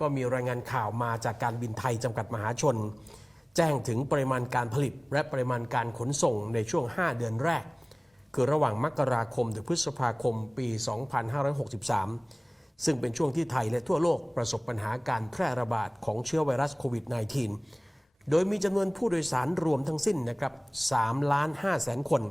ก็มีรายงานข่าวมาจากการบินไทยจำกัดมหาชน แจ้งถึงปริมาณการผลิต และปริมาณการขนส่งในช่วง 5 เดือนแรก คือระหว่างมกราคมถึงพฤษภาคมปี 2563 ซึ่งเป็นช่วงที่ไทยและทั่วโลกประสบปัญหาการแพร่ระบาดของเชื้อไวรัสโควิด -19 โดยมีจำนวนผู้โดยสารรวมทั้งสิ้นนะครับ3ล้าน5แสนคน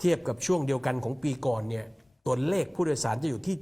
เทียบกับช่วงเดียวกันของปีก่อนเนี่ยตัวเลขผู้โดยสารจะอยู่ที่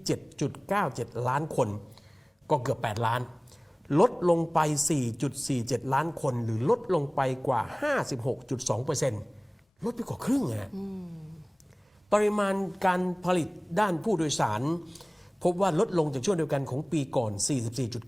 7.97 ล้านคน ก็เกือบ 8 ล้าน ลดลงไป 4.47 ล้านคน หรือลดลงไปกว่า 56.2%ลดไปกว่าครึ่งอะปริมาณการผลิตด้านผู้โดยสาร พบว่าลดลงจากช่วงเดียวกันของปีก่อน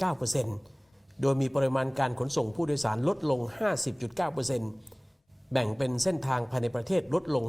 44.9%โดยมีปริมาณการขนส่งผู้โดยสารลดลง 50.9%แบ่งเป็นเส้นทางภายในประเทศลดลง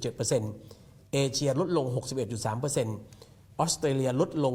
51.7%เอเชียลดลง 61.3%ออสเตรเลียลดลง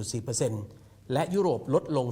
41.4% และยุโรปลดลง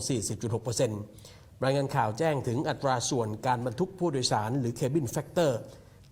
40.6%รายงานข่าวแจ้งถึงอัตราส่วนการบรรทุกผู้โดยสารหรือ Cabin Factor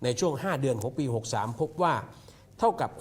ในช่วง 5 เดือนของปี 63 พบว่าเท่ากับ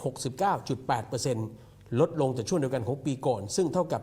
69.8%ลดลงจากช่วงเดียวกันของปีก่อน ซึ่งเท่ากับ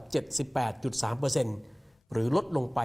78.3%หรือลดลงไป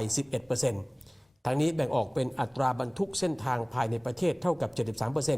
11%ทั้งนี้แบ่งออกเป็นอัตราบรรทุกเส้นทางภายในประเทศเท่ากับ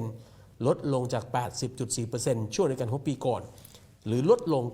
73%ลดลงจาก 80.4%ช่วงเดียวกันของปีก่อน หรือลดลง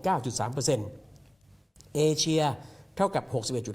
9.3%เอเชีย เท่ากับ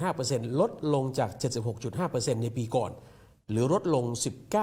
61.5%ลดลงจาก 76.5%ในปีก่อน หรือลดลง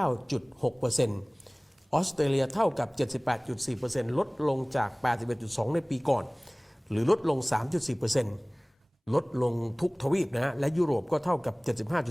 19.6%ออสเตรเลียเท่ากับ 78.4%ลดลงจาก 81.2 ในปีก่อน หรือลดลง 3.4%ลดลงทุกทวีปนะฮะและยุโรปก็เท่ากับ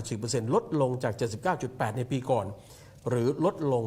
75.4%ลดลงจาก 79.8 ในปีก่อน หรือลดลง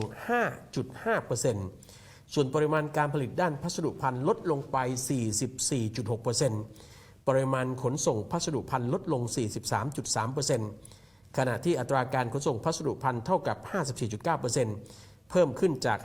5.5%ส่วนปริมาณการผลิตด้านพัสดุภัณฑ์ลดลงไป 44.6% ปริมาณขนส่งพัสดุภัณฑ์ลดลง 43.3%ขณะที่อัตราการขนส่งพัสดุภัณฑ์เท่ากับ 54.9%เพิ่มขึ้นจาก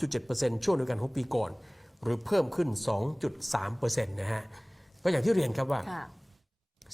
53.7%ช่วงเดียวกันของปีก่อน หรือเพิ่มขึ้น 2.3%นะฮะก็อย่างที่เรียนครับว่าค่ะ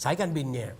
สายการบินเนี่ย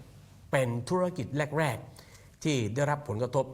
เป็นธุรกิจแรก ๆ ที่ได้รับผลกระทบ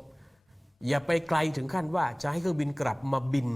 อย่าไปไกลถึงขั้นว่าจะให้เครื่องบินกลับมาบิน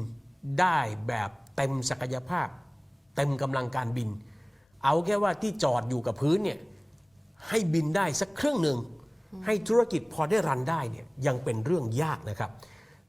ได้แบบเต็มศักยภาพ เต็มกำลังการบิน เอาแค่ว่าที่จอดอยู่กับพื้นเนี่ยให้บินได้สักครึ่งหนึ่งให้ธุรกิจพอได้รันได้เนี่ยยังเป็นเรื่องยากนะครับ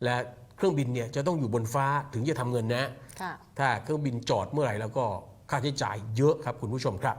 และเครื่องบินเนี่ยจะต้องอยู่บนฟ้าถึงจะทำเงินนะค่ะถ้าเครื่องบินจอดเมื่อไหร่แล้วก็ค่าใช้จ่ายเยอะครับคุณผู้ชมครับ